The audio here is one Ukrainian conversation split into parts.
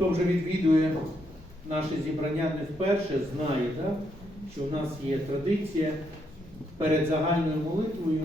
хто вже відвідує наше зібрання не вперше, знає, да, що в нас є традиція перед загальною молитвою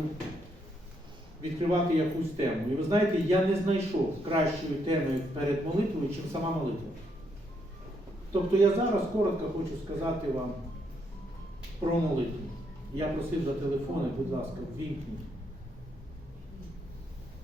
відкривати якусь тему. І ви знаєте, я не знайшов кращої теми перед молитвою, чим сама молитва. Тобто я зараз коротко хочу сказати вам про молитву. Я просив за телефони, будь ласка, ввімкніть.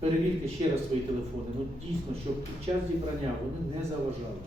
Перевірте ще раз свої телефони. Ну дійсно, щоб під час зібрання вони не заважали.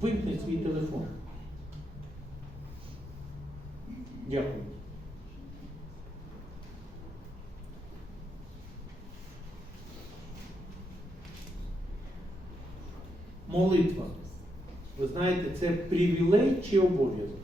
Вимкніть свій телефон. Дякую. Молитва. Ви знаєте, це привілей чи обов'язок?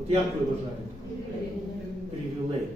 От як ви вважаєте? Привілей.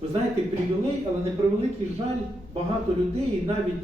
Ви знаєте, привілей, але на превеликий жаль, багато людей, і навіть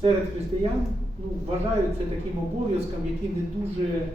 серед християн, ну, вважають це таким обов'язком, який не дуже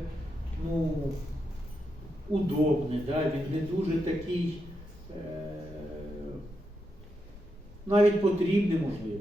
ну, удобний, да? він не дуже такий е- навіть потрібний, можливо.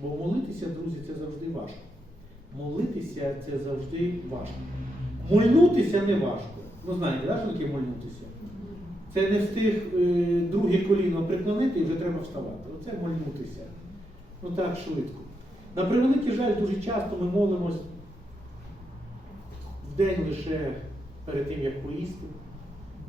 Бо молитися, друзі, це завжди важко. Молитися це завжди важко. Мольнутися не важко. Ну знаєте, да, що таке мольнутися? Це не встиг е, друге коліно приклонити і вже треба вставати. Оце мольнутися. Ну так швидко. На превеликий жаль, дуже часто ми молимось в день лише перед тим, як поїсти.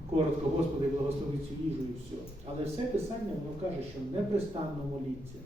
Коротко, Господи, благослови цю їжу і все. Але все Писання воно каже, що непрестанно моліться.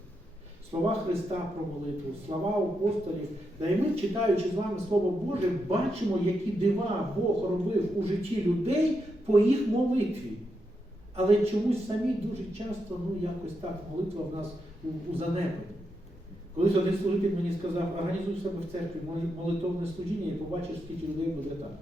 Слова Христа про молитву, слова апостолів. Да і ми, читаючи з вами Слово Боже, бачимо, які дива Бог робив у житті людей по їх молитві. Але чомусь самі дуже часто, ну якось так, молитва в нас у, у занепаді. Колись один служитель мені сказав, організуй себе в церкві молитовне служіння і побачиш, скільки людей буде так.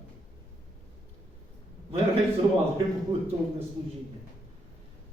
Ми організували молитовне служіння.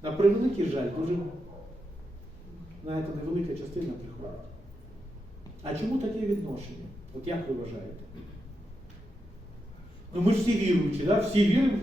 На превеликий жаль, дуже знаєте, невелика частина приходить. А чому таке відношення? От як ви вважаєте? Ну ми ж всі віруючі, да? всі віримо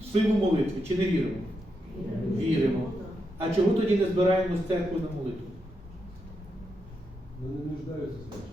в силу молитви, чи не віримо? Віримо. А чому тоді не збираємось в церкву на молитву? Вони не нуждаються, значить.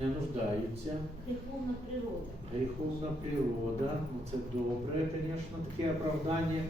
Не нуждаються. Гріховна природа. Гріховна природа, ну це добре, звісно, таке оправдання.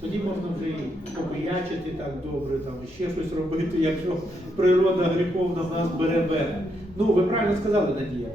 Тоді можна вже і побиячити так добре, там ще щось робити, якщо природа гріховна в нас бере верх. Ну, ви правильно сказали, Надія.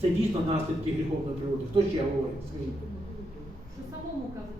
Це дійсно наслідки гріховної природи. Хто ще говорить? Скажіть. Що самому молитися.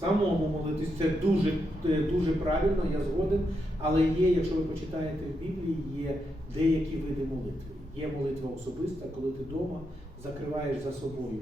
Самому молитись це дуже, е, дуже правильно, я згоден. Але є, якщо ви почитаєте в Біблії, є деякі види молитви. Є молитва особиста, коли ти вдома закриваєш за собою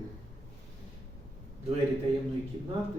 двері таємної кімнати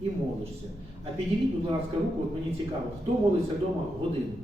і молишся. А підійміть, будь ласка, руку, от мені цікаво, хто молиться вдома годину?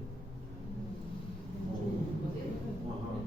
Ага.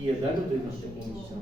Є, да, людина, що молиться?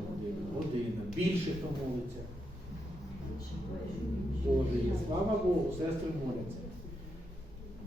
Година. Більше хто молиться. Боже є. Слава Богу, сестри моляться.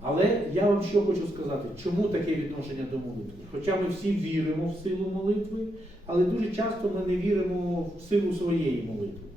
Але я вам що хочу сказати, чому таке відношення до молитви? Хоча ми всі віримо в силу молитви, але дуже часто ми не віримо в силу своєї молитви.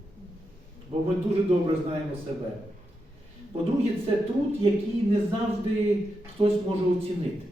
Бо ми дуже добре знаємо себе. По-друге, це труд, який не завжди хтось може оцінити.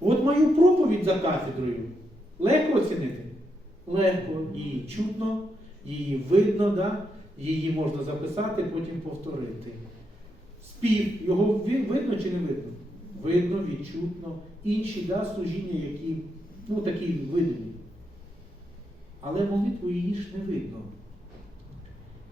От мою проповідь за кафедрою легко оцінити? Легко. Її чутно, її видно, да? Її можна записати, потім повторити. Спів, його видно чи не видно? Видно, відчутно. Інші да, служіння, які ну, такі видимі. Але молитву її ж не видно.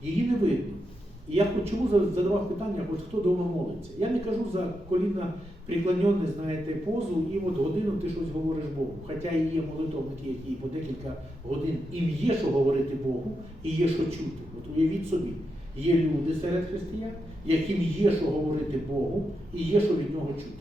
Її не видно. І я чому задавав питання, хоч хто вдома молиться. Я не кажу за коліна приклоньоне, знаєте, позу, і от годину ти щось говориш Богу. Хоча і є молитовники, які по декілька годин їм є що говорити Богу, і є що чути. От уявіть собі, є люди серед християн, яким є що говорити Богу, і є що від нього чути.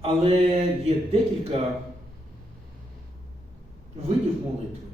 Але є декілька видів молитви,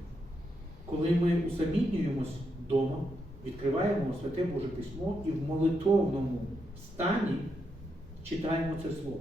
коли ми усамітнюємось вдома, відкриваємо святе Боже письмо і в молитовному стані читаємо це слово.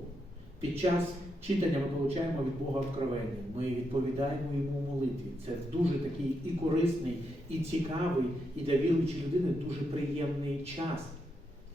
Під час читання ми отримуємо від Бога откровення. Ми відповідаємо йому у молитві. Це дуже такий і корисний, і цікавий, і для віруючої людини дуже приємний час.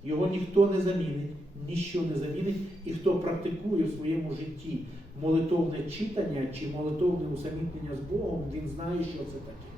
Його ніхто не замінить. ніщо не замінить, і хто практикує в своєму житті молитовне читання чи молитовне усамітнення з Богом, він знає, що це таке.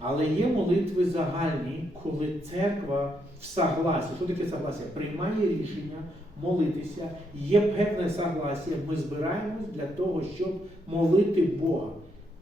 Але є молитви загальні, коли церква в согласі, що таке согласія? Приймає рішення молитися, є певне согласія, ми збираємось для того, щоб молити Бога.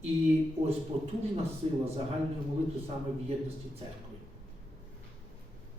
І ось потужна сила загальної молитви саме в єдності церкви.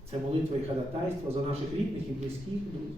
Це молитва і ходатайство за наших рідних і близьких друзів,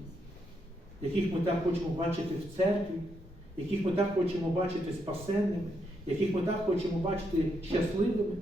яких ми так хочемо бачити в церкві, яких ми так хочемо бачити спасенними, яких ми так хочемо бачити щасливими.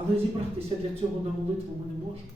Але зібратися для цього на молитву ми не можемо.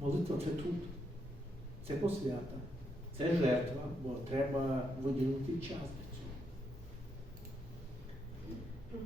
Молитва це тут, це посвята, це жертва, бо треба виділити час для цього.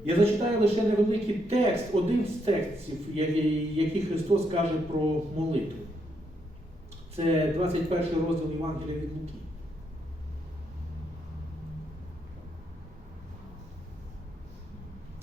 Я зачитаю лише невеликий текст, один з текстів, який Христос каже про молитву. Це 21 розділ Євангелія від Луки.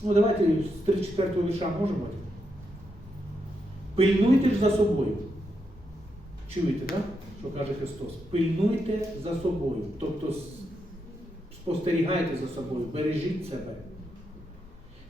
Ну, давайте з 34 вірша можемо. Пильнуйте ж за собою. Чуєте, так? Що каже Христос? Пильнуйте за собою. Тобто спостерігайте за собою, бережіть себе.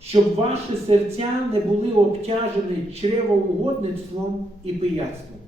Щоб ваші серця не були обтяжені чревоугодництвом і пияцтвом.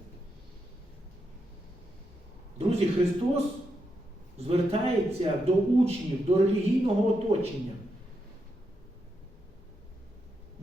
Друзі, Христос звертається до учнів, до релігійного оточення.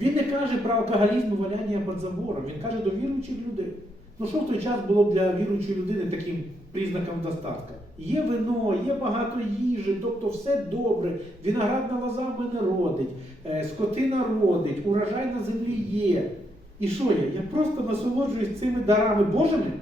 Він не каже про алкоголізм і валяння під забором, він каже до віруючих людей. Ну що в той час було б для віруючої людини таким признаком достатка? Є вино, є багато їжі, тобто все добре, виноградна лоза в мене родить, е, скотина родить, урожай на землі є. І що я? Я просто насолоджуюсь цими дарами Божими?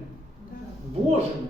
Божими.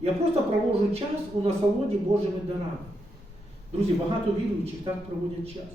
Я просто проводжу час у насолоді Божими дарами. Друзі, багато віруючих так проводять час.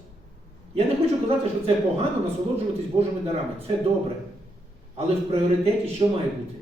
Я не хочу казати, що це погано насолоджуватись Божими дарами. Це добре. Але в пріоритеті що має бути?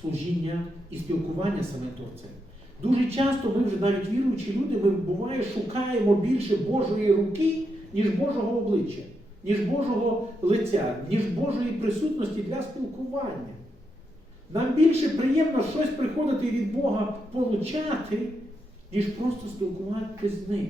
Служіння і спілкування саме Творцем. Дуже часто ми вже навіть віруючі люди, ми буває шукаємо більше Божої руки, ніж Божого обличчя, ніж Божого лиця, ніж Божої присутності для спілкування. Нам більше приємно щось приходити від Бога получати, ніж просто спілкуватися з ним.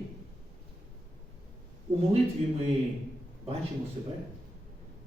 У молитві ми бачимо себе,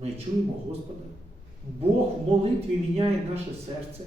ми чуємо Господа. Бог в молитві міняє наше серце.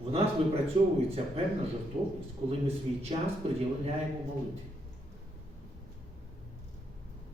В нас випрацьовується певна жертовність, коли ми свій час приділяємо молитві.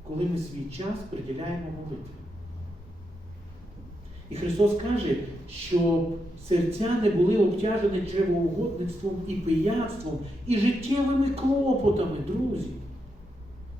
Коли ми свій час приділяємо молитві. І Христос каже, що серця не були обтяжені чревоугодництвом і пияцтвом, і життєвими клопотами, друзі.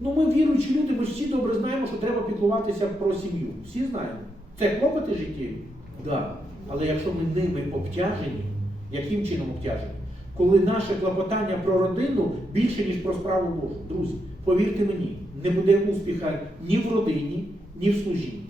Ну, ми віруючі люди, ми всі добре знаємо, що треба піклуватися про сім'ю. Всі знаємо. Це клопоти життєві? Так. Да. Але якщо ми ними обтяжені, яким чином обтяжені? Коли наше клопотання про родину більше, ніж про справу Божу. Друзі, повірте мені, не буде успіха ні в родині, ні в служінні.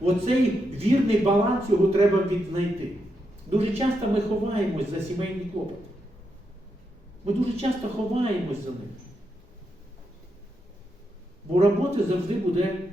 Оцей вірний баланс його треба віднайти. Дуже часто ми ховаємось за сімейні клопоти. Ми дуже часто ховаємось за ним. Бо роботи завжди буде.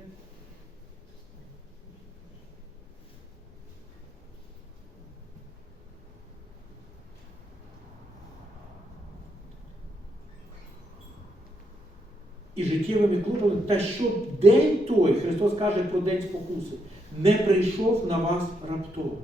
І життєвими клопотами, та щоб день той, Христос каже про день спокуси, не прийшов на вас раптово.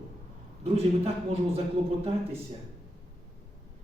Друзі, ми так можемо заклопотатися,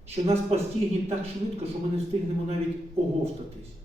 що нас постигне так швидко, що ми не встигнемо навіть оговтатись.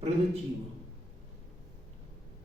Прилетіло.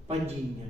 Падіння,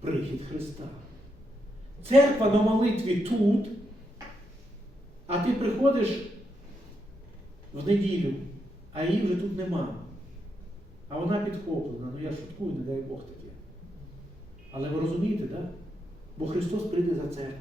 прихід Христа. Церква на молитві тут, а ти приходиш в неділю, а її вже тут нема. А вона підхоплена. Ну я шуткую, не дай Бог таке. Але ви розумієте? Да? Бо Христос прийде за церквою.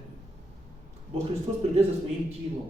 Бо Христос прийде за своїм тілом.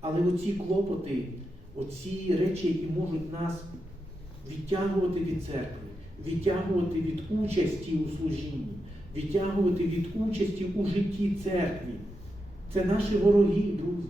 Але оці клопоти, оці речі, які можуть нас відтягувати від церкви, відтягувати від участі у служінні, відтягувати від участі у житті церкви. Це наші вороги, друзі.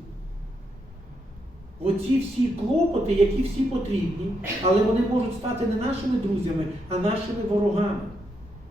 Оці всі клопоти, які всі потрібні, але вони можуть стати не нашими друзями, а нашими ворогами.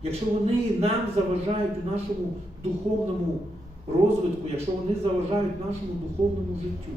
якщо вони нам заважають у нашому духовному розвитку, якщо вони заважають нашому духовному життю.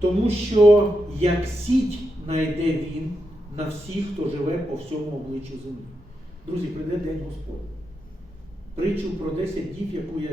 Тому що як сіть найде він на всіх, хто живе по всьому обличчю землі. Друзі, прийде день Господь. Притчу про 10 дів, яку я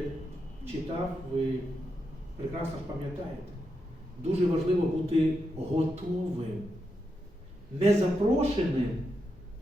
читав, ви прекрасно пам'ятаєте. Дуже важливо бути готовим. Не запрошеним,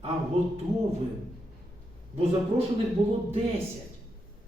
а готовим. Бо запрошених було 10,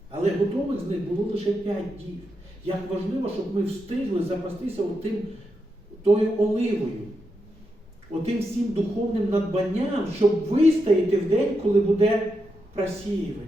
але готових з них було лише 5 дів. Як важливо, щоб ми встигли запастися тим, тою оливою, отим всім духовним надбанням, щоб вистояти в день, коли буде просіювання.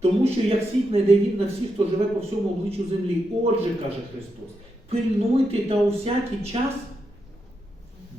Тому що як сіть найде він на всіх, хто живе по всьому обличчю землі. Отже, каже Христос, пильнуйте та у всякий час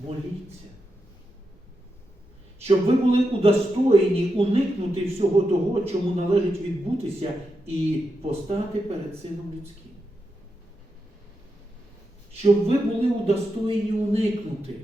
моліться. Щоб ви були удостоєні уникнути всього того, чому належить відбутися, і постати перед Сином людським. Щоб ви були удостоєні уникнути.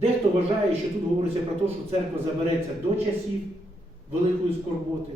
Дехто вважає, що тут говориться про те, що церква забереться до часів великої скорботи.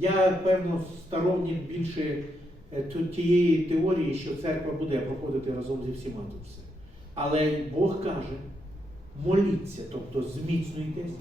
Я, певно, сторонник більше е, тієї теорії, що церква буде проходити разом зі всіма тут все. Але Бог каже, моліться, тобто зміцнюйтесь,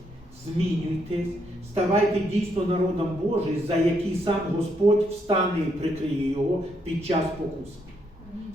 змінюйтесь, ставайте дійсно народом Божий, за який сам Господь встане і прикриє його під час покуси.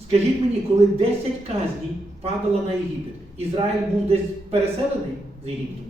Скажіть мені, коли 10 казнів падало на Єгипет, Ізраїль був десь переселений з Єгипту?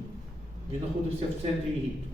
Він знаходився в центрі Єгипту.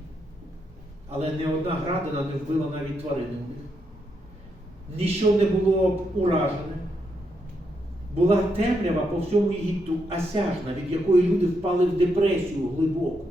Але не одна градина не вбила навіть тварини у них. Ніщо не було уражене. Була темрява по всьому Єгипту осяжна, від якої люди впали в депресію глибоку.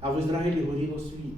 А в Ізраїлі горіло світ.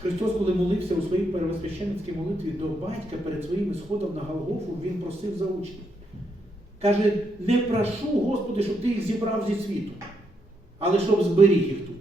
Христос, коли молився у своїй первосвященницькій молитві до батька перед своїм сходом на Голгофу, Він просив за учнів. Каже, не прошу, Господи, щоб ти їх зібрав зі світу, але щоб зберіг їх тут.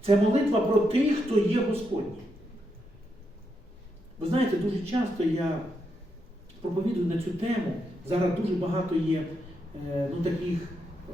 Це молитва про тих, хто є Господній. Ви знаєте, дуже часто я проповідую на цю тему. Зараз дуже багато є е, ну, таких е,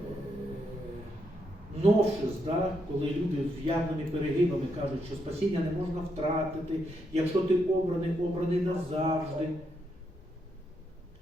новшеств, да, коли люди з явними перегибами кажуть, що спасіння не можна втратити, якщо ти обраний, обраний назавжди.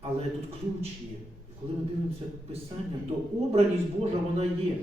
Але тут ключ є. Коли ми дивимося Писання, то обраність Божа вона є.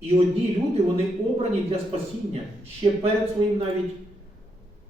І одні люди, вони обрані для спасіння ще перед своїм навіть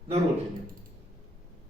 народженням.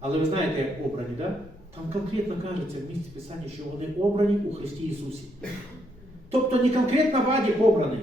Але ви знаєте, як обрані, да? Там конкретно кажеться в місці Писання, що вони обрані у Христі Ісусі. Тобто не конкретно Вадік обраний,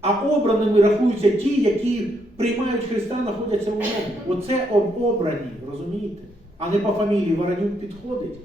а обраними рахуються ті, які приймають Христа, знаходяться у ньому. Оце об- обрані, розумієте? А не по фамілії Воронюк підходить,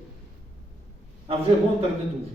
а вже Гонтар не дуже.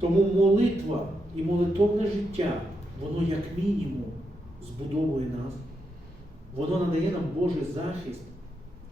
Тому молитва і молитовне життя, воно як мінімум збудовує нас, воно надає нам Божий захист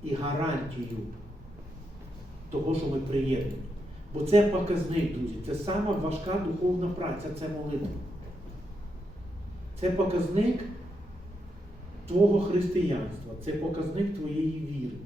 і гарантію того, що ми приєднані. Бо це показник, друзі, це сама важка духовна праця, це молитва. Це показник твого християнства, це показник твоєї віри.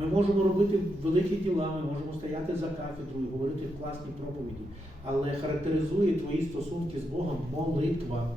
Ми можемо робити великі діла, ми можемо стояти за кафедрою, говорити класні проповіді, але характеризує твої стосунки з Богом молитва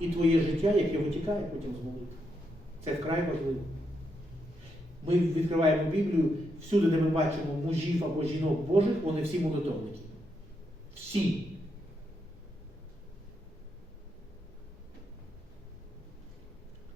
і твоє життя, яке витікає потім з молитви. Це вкрай важливо. Ми відкриваємо Біблію всюди, де ми бачимо мужів або жінок Божих, вони всі молитовники. Всі.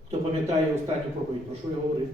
Хто пам'ятає останню проповідь, про що я говорив?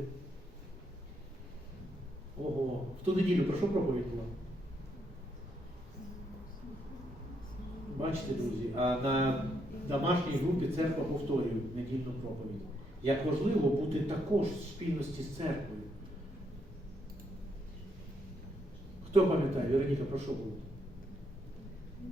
Ого, в ту неділю про що проповідь була? Бачите, друзі, а на домашній групі церква повторює недільну проповідь. Як важливо бути також в спільності з церквою. Хто пам'ятає? Вероніка, про що було?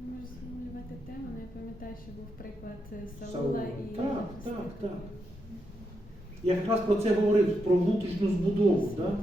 Можу сформулювати тему, але я пам'ятаю, що був приклад е, Саула Саула. і Так, так, так. Я якраз про це говорив, про внутрішню збудову. Да?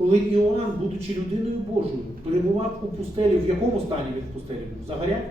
Коли Іоанн, будучи людиною Божою, перебував у пустелі, в якому стані він в пустелі був? Загорять?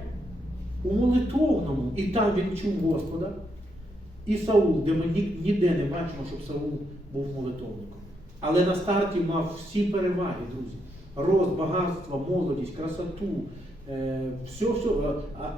У молитовному. І там він чув Господа. І Саул, де ми ніде не бачимо, щоб Саул був молитовником. Але на старті мав всі переваги, друзі. Рост, багатство, молодість, красоту, все, все,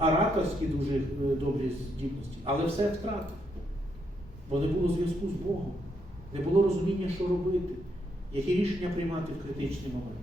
ораторські дуже е, добрі здібності. Але все втратив. Бо не було зв'язку з Богом, не було розуміння, що робити, які рішення приймати в критичний момент.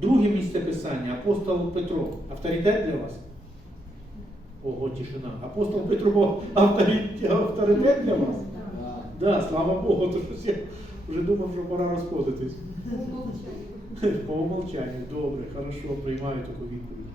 Друге місце писання апостол Петро. Авторитет для вас? Ого, тишина. Апостол Петро авторитет, авторитет для вас? Так. Да, слава Богу, то щось я вже думав, що пора розходитись. По умолчанню. Добре, хорошо, приймаю таку відповідь.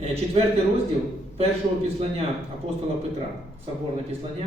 Е, Четвертий розділ першого післання апостола Петра, соборне післання.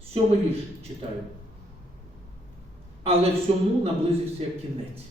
Сьомий вірш читаю. Але всьому наблизився кінець.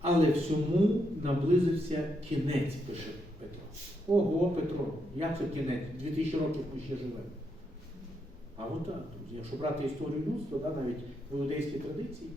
Але всьому наблизився кінець, пише Петро. Ого, Петро, як це кінець? 2000 років ми ще живемо. А от так, друзі, якщо брати історію людства, да, навіть в іудейській традиції,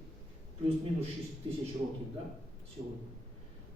плюс-мінус 6 тисяч років да, сьогодні,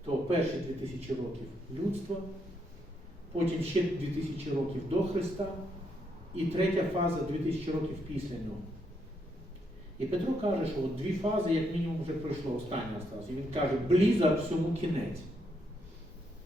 то перші 2000 років людства, потім ще 2000 років до Христа, і третя фаза 2000 років після нього. І Петро каже, що от дві фази, як мінімум, вже пройшло, остання осталась. І він каже, близа всьому кінець.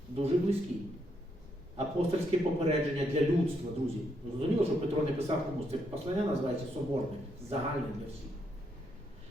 Дуже близький. Апостольське попередження для людства, друзі. Зрозуміло, що Петро не писав комусь. Це послання називається соборне, загальне для всіх.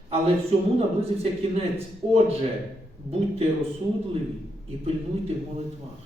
Але всьому наблизився кінець. Отже, будьте розсудливі і пильнуйте в молитвах.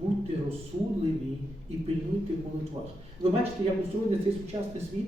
Будьте розсудливі і пильнуйте в молитвах. Ви бачите, як устроєний цей сучасний світ?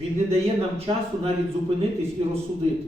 Він не дає нам часу навіть зупинитись і розсудити.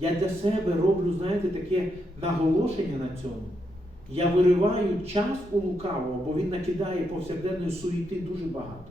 Я для себе роблю, знаєте, таке наголошення на цьому. Я вириваю час у лукавого, бо він накидає повсякденної суєти дуже багато.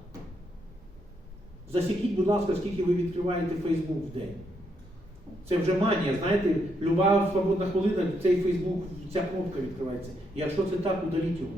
Засікіть, будь ласка, скільки ви відкриваєте Фейсбук в день. Це вже манія, знаєте, люба свободна хвилина, цей Фейсбук, ця кнопка відкривається. Якщо це так, удаліть його.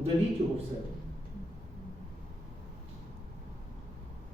Удаліть його в себе.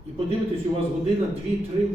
І подивитесь, у вас година, дві, три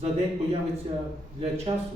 за день появиться для часу,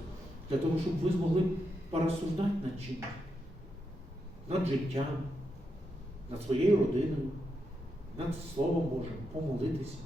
для того, щоб ви змогли порозсуждати над чимось. Над життям, над своєю родиною, над Словом Божим, помолитися.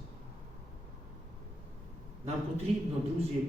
Нам потрібно, друзі,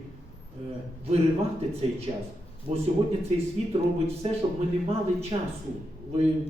е, виривати цей час. Бо сьогодні цей світ робить все, щоб ми не мали часу. Ви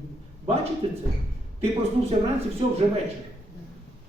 бачите це? Ти проснувся вранці, все, вже вечір.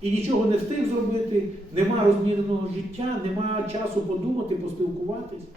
І нічого не встиг зробити, нема розміреного життя, нема часу подумати, поспілкуватись.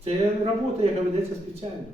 Це робота, яка ведеться спеціально.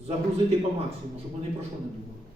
Загрузити по максимуму, щоб ні про що не думали.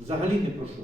Взагалі не про що.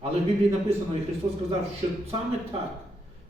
Але в Біблії написано, і Христос сказав, що саме так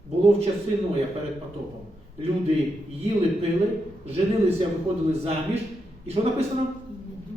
було в часи Ноя перед потопом. Люди їли, пили, женилися, виходили заміж. І що написано?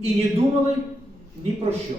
І не думали ні про що,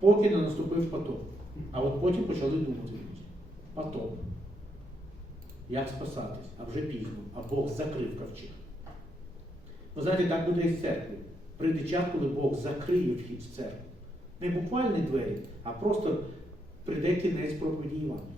поки не наступив потоп. А от потім почали думати люди. Потоп. Як спасатись? А вже пізно. А Бог закрив ковчег. Ви знаєте, так буде і з церкви. Прийде час, коли Бог закриє вхід в церкву. Не буквальні двері, а просто прийде кінець проповіді Івангелія.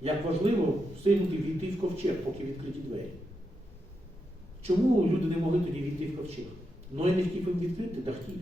Як важливо встигнути війти в ковчег, поки відкриті двері. Чому люди не могли тоді війти в ковчег? Ной не хотів їм відкрити, да хотів.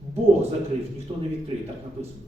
Бог закрив, ніхто не відкриє, так написано.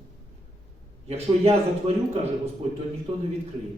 Якщо я затворю, каже Господь, то ніхто не відкриє.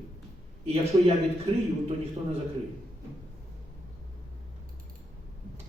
І якщо я відкрию, то ніхто не закриє.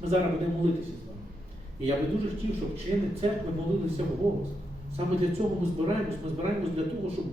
Ми зараз будемо молитися з вами. І я би дуже хотів, щоб члени церкви молилися в голос. Саме для цього ми збираємось. Ми збираємось для того, щоб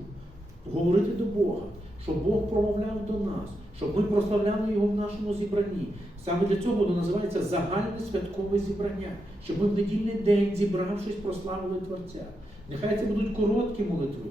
говорити до Бога, щоб Бог промовляв до нас, щоб ми прославляли Його в нашому зібранні. Саме для цього воно називається загальне святкове зібрання, щоб ми в недільний день, зібравшись, прославили Творця. Нехай це будуть короткі молитви.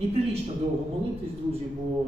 Неприлічно довго молитись, друзі, бо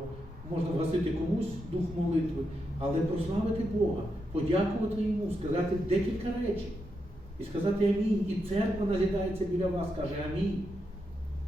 можна вгасити комусь дух молитви, але прославити Бога, подякувати Йому, сказати декілька речень. І сказати амінь. І церква назідається біля вас, каже амінь.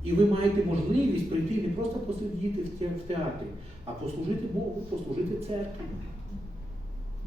І ви маєте можливість прийти не просто посидіти в театрі, а послужити Богу, послужити церкві,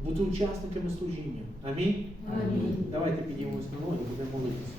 бути учасниками служіння. Амінь. Амінь. Давайте підіймемось на ноги, будемо молитися.